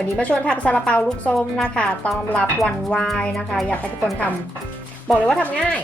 วันนี้มาชวนทำซาลาเปาลูกส้มนะคะต้อนรับวันวายนะคะ อยากให้ทุกคนทำบอกเลยว่าทำง่าย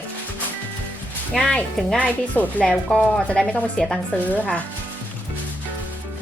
ง่ายถึงง่ายที่สุดแล้วก็จะได้ไม่ต้องไปเสียตังค์ซื้อค่ะ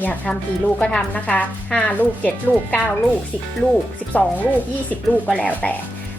อยากทำกี่ลูกก็ทำนะคะ5ลูก7ลูก9ลูก10 ลูก 12 ลูก 20 ลูกก็แล้วแต่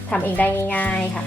ทำเองได้ง่าย ๆ ค่ะ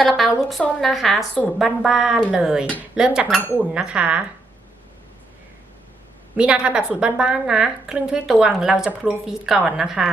ซาลาเปาลูกส้มนะคะ สูตรบ้านๆเลย เริ่มจากน้ำอุ่นนะคะ มีนาทำแบบสูตรบ้านๆนะ ครึ่งถ้วยตวงเราจะพรูฟีดก่อนนะคะ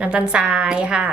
น้ำตาลทรายค่ะ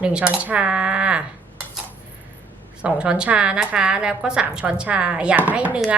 หนึ่งช้อนชาสองช้อนชานะคะ แล้วก็สามช้อนชา อยากให้เนื้อ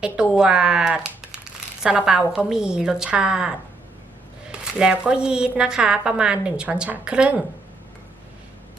ไอตัวซาลาเปาเขามีรสชาติ แล้วก็ยีสต์นะคะประมาณ 1 ช้อนชาครึ่ง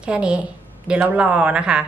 แค่นี้ เดี๋ยวเรารอนะคะ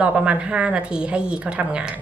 รอประมาณ 5 นาทีให้ยีสต์เขาทำงาน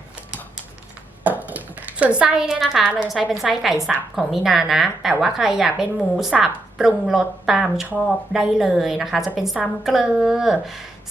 ส่วนไส้เนี่ยนะคะ เราจะใช้เป็นไส้ไก่สับของมีนานะ แต่ว่าใครอยากเป็นหมูสับปรุงรสตามชอบได้เลยนะคะ จะเป็นซ้ำเกลือ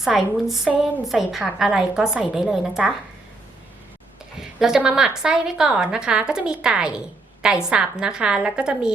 ใส่วุ้นเส้น ใส่ผักอะไรก็ใส่ได้เลยนะจ๊ะเราจะมาหมักไส้ไว้ก่อนนะคะ ก็จะมีไก่ ไก่สับนะคะ แล้วก็จะมี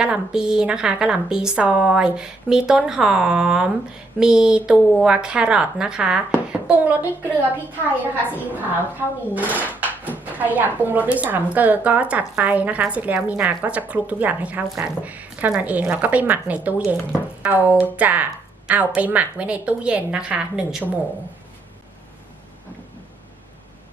กระหล่ำปีนะคะกระหล่ำปีซอย มีต้นหอม มีตัวแครอทนะคะปรุงรสด้วยเกลือพริกไทยนะคะซีอิ๊วขาวเท่านี้ใครอยากปรุงรสด้วยสามเกลือก็จัดไปนะคะ เสร็จแล้วมีนาก็จะคลุกทุกอย่างให้เข้ากัน เท่านั้นเองเราก็ไปหมักในตู้เย็น เราจะเอาไปหมักไว้ในตู้เย็นนะคะ 1 ชั่วโมง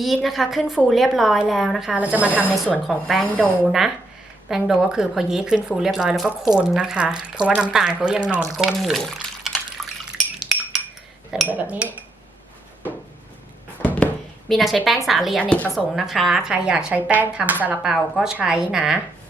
ยีสต์นะคะขึ้นฟูเรียบร้อยแล้วนะคะ เราจะมาทำในส่วนของแป้งโดนะ แป้งโดก็คือพอยีสต์ขึ้นฟูเรียบร้อยแล้วก็คนนะคะ เพราะว่าน้ำตาลเขายังนอนก้นอยู่ ใส่ไปแบบนี้ มีนาใช้แป้งสาลีอเนกประสงค์นะคะ ใครอยากใช้แป้งทำซาลาเปาก็ใช้นะ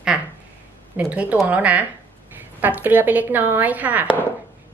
อะหนึ่งถ้วยตวงแล้วนะ ตัดเกลือไปเล็กน้อยค่ะ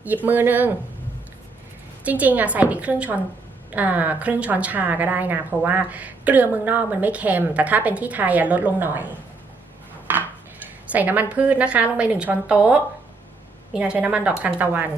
หยิบมือนึง จริงๆอะใส่ไปครึ่งช้อน ครึ่งช้อนชาก็ได้นะ เพราะว่าเกลือเมืองนอกมันไม่เค็ม แต่ถ้าเป็นที่ไทยอะลดลงหน่อย ใส่น้ำมันพืชนะคะ ลงไปหนึ่งช้อนโต๊ะ มีนาใช้น้ำมันดอกทานตะวัน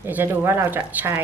เดี๋ยวจะดูว่าเราจะใช้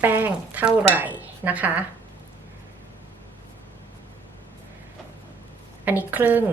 แป้งเท่าไหร่นะคะ อันนี้ครึ่ง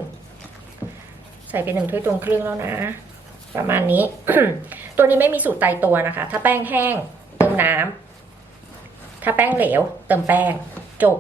ใส่ไปหนึ่งถ้วยตวงครึ่งแล้วนะ ประมาณนี้ ตัวนี้ไม่มีสูตรตายตัวนะคะ ถ้าแป้งแห้งเติมน้ำถ้าแป้งเหลว เติมแป้ง จบ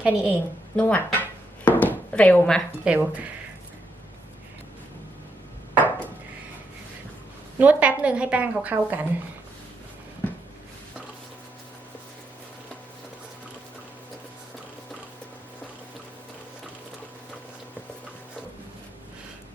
แค่นี้เอง นวด เร็วมะเร็ว นวดแป๊บหนึ่งให้แป้งเขาเข้ากัน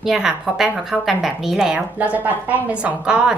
เนี่ยค่ะ พอแป้งเขาเข้ากันแบบนี้แล้ว เราจะตัดแป้งเป็นสองก้อน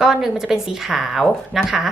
ก้อนหนึ่งมันจะเป็นสีขาวนะคะ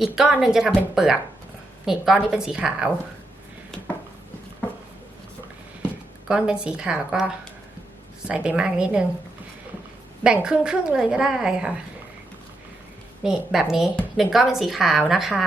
อีกก้อนหนึ่งจะทำเป็นเปลือก นี่ก้อนนี้เป็นสีขาว ก้อนเป็นสีขาวก็ใส่ไปมากนิดนึง แบ่งครึ่งครึ่งๆเลยก็ได้ค่ะ นี่แบบนี้หนึ่งก้อนเป็นสีขาวนะคะ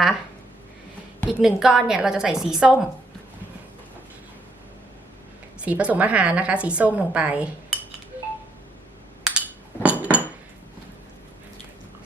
อีกหนึ่งก้อนเนี่ยเราจะใส่สีส้ม สีผสมอาหารนะคะ สีส้มลงไป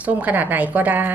ส้มขนาดไหนก็ได้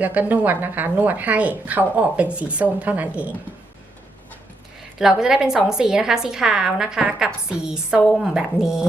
แล้วก็นวดนะคะ นวดให้เขาออกเป็นสีส้มเท่านั้นเอง เราก็จะได้เป็นสองสีนะคะ สีขาวนะคะ กับสีส้มแบบนี้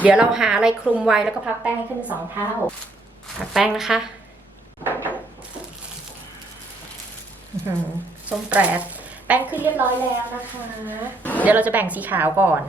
เดี๋ยวเราหาอะไรคลุมไว้แล้วก็พักแป้งให้ขึ้นเป็นสองเท่า พักแป้งนะคะส้มแปรด แป้งขึ้นเรียบร้อยแล้วนะคะ เดี๋ยวเราจะแบ่งสีขาวก่อน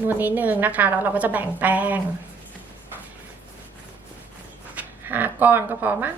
นวดนิดนึงนะคะ แล้วเราก็จะแบ่งแป้งห้าก้อนก็พอมั้ง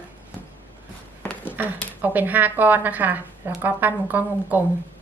อะ เอาเป็นห้าก้อนนะคะ แล้วก็ปั้นเป็นก้อนกลมๆ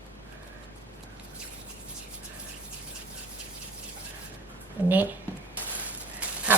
แบบนี้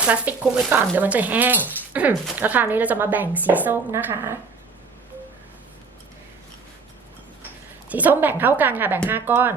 พลาสติกคลุมไว้ก่อนเดี๋ยวมันจะแห้ง แล้วคราวนี้เราจะมาแบ่งสีส้มนะคะ สีส้มแบ่งเท่ากันค่ะ แบ่งห้าก้อน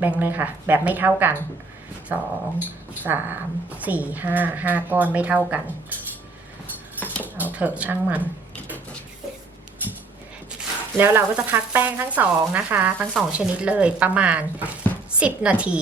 แบ่งเลยค่ะ แบบไม่เท่ากันสองสามสี่ห้าห้าก้อนไม่เท่ากัน เอาเถอะช่างมัน แล้วเราก็จะพักแป้งทั้งสองนะคะ ทั้งสองชนิดเลยประมาณ10นาที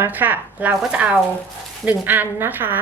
มาค่ะ เราก็จะเอาหนึ่งอันนะคะ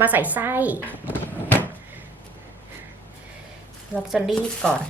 มาใส่ไส้ เราจะรีดก่อน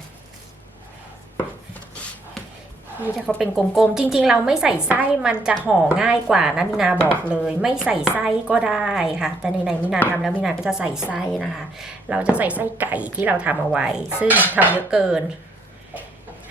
นี่ถ้าเขาเป็นกลมๆ จริง ๆ เราไม่ใส่ไส้มันจะห่อง่ายกว่านะมินาบอกเลย ไม่ใส่ไส้ก็ได้ค่ะ แต่ในไหนมินาทำแล้วมินาก็จะใส่ไส้นะคะ เราจะใส่ไส้ไก่ที่เราทำเอาไว้ ซึ่งทำเยอะเกิน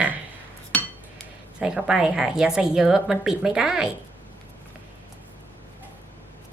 อะใส่เข้าไปค่ะอย่าใส่เยอะมันปิดไม่ได้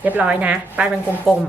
เรียบร้อยนะป้านเป็นกลม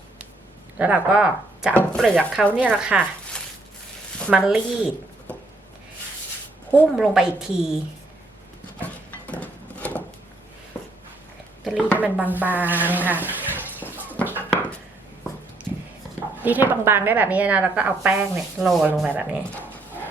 ๆ แล้วเราก็จะเอาเปลือกเขาเนี่ยแหละค่ะ มารีด หุ้มลงไปอีกทีจะรีดให้มันบางๆค่ะ รีดให้บางๆได้แบบนี้นะ แล้วก็เอาแป้งเนี่ยโรยลงไปแบบนี้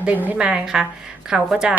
ดึงขึ้นมาค่ะ เขาก็จะ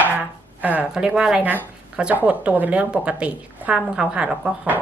เออเขาเรียกว่าอะไรนะ เขาจะหดตัวเป็นเรื่องปกติ คว่ำของเขาค่ะ แล้วก็ห่อ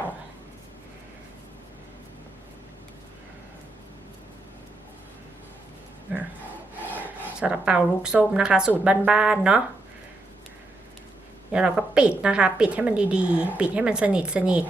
ซาลาเปาลูกส้มนะคะ สูตรบ้านๆเนาะเดี๋ยวเราก็ปิดนะคะ ปิดให้มันดีๆ ปิดให้มันสนิทสนิท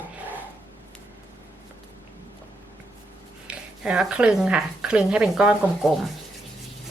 แล้วก็คลึงค่ะ คลึงให้เป็นก้อนกลม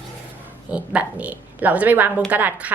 ๆแบบนี้ เราจะไปวางบนกระดาษไข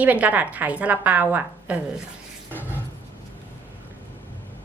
ที่เป็นกระดาษไขซาลาเปาอะ เออ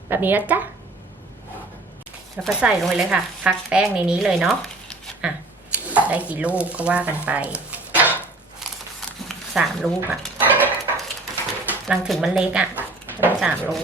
แบบนี้นะจ๊ะแล้วก็ใส่ลงไปเลยค่ะ พักแป้งในนี้เลยเนาะอะ ได้กี่ลูกก็ว่ากันไปสามลูกอะรังถึงมันเล็กอะได้สามลูก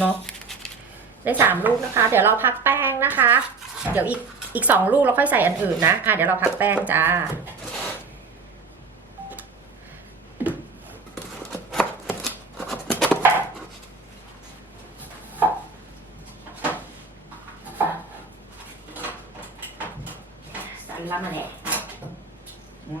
เนาะได้สามลูกนะคะ เดี๋ยวเราพักแป้งนะคะ เดี๋ยวอีกอีกสองลูกเราค่อยใส่อันอื่นนะ อะเดี๋ยวเราพักแป้งจ้าันละมาแหละโอ้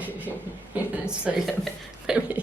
ยสวยเลยไม่มี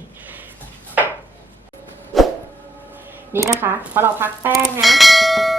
นี่นะคะพอเราพักแป้งนะ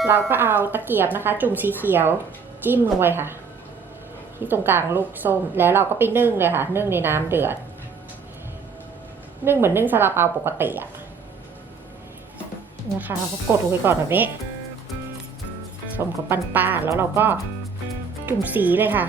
เราก็เอาตะเกียบนะคะ จุ่มสีเขียวจิ้มลงไปค่ะ ที่ตรงกลางลูกส้มแล้วเราก็ไปนึ่งเลยค่ะ นึ่งในน้ำเดือด นึ่งเหมือนนึ่งซาลาเปาปกติอะนะคะกดลงไปก่อนแบบนี้ สมกับปันป้าแล้วเราก็จุ่มสีเลยค่ะ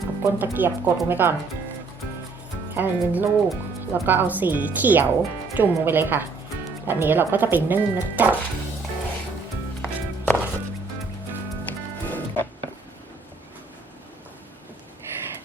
เอาก้นตะเกียบกดลงไปก่อนแค่เป็นลูก แล้วก็เอาสีเขียวจุ่มลงไปเลยค่ะแบบนี้เราก็จะไปนึ่งนะจ๊ะ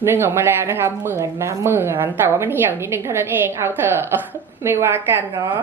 นึ่งออกมาแล้วนะคะ เหมือนมาเหมือน แต่ว่ามันเหี่ยวนิดนึงเท่านั้นเอง เอาเถอะ ไม่ว่ากันเนาะ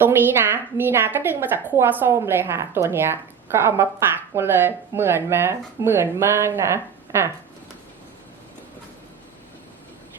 ตรงนี้นะ มีนาก็ดึงมาจากคั่วส้มเลยค่ะ ตัวเนี้ย ก็เอามาปักมาเลย เหมือนไหมเหมือนมากนะ อะ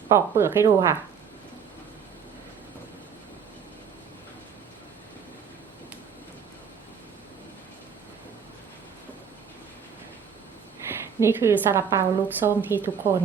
ปอกเปลือกให้ดูค่ะ นี่คือซาลาเปาลูกส้มที่ทุกคน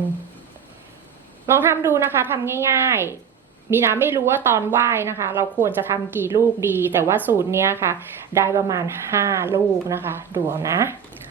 ลองทำดูนะคะทำง่าย ๆ มีน้ำไม่รู้ว่าตอนไหว้นะคะ เราควรจะทำกี่ลูกดี แต่ว่าสูตรเนี้ยค่ะ ได้ประมาณ 5 ลูกนะคะดูนะ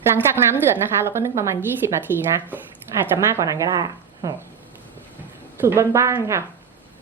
หลังจากน้ำเดือดนะคะ เราก็นึ่งประมาณ 20 นาทีนะ อาจจะมากกว่านั้นก็ได้อืมสูตรบ้านๆค่ะ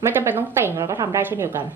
ไม่จำเป็นต้องเต่งเราก็ทำได้เช่นเดียวกัน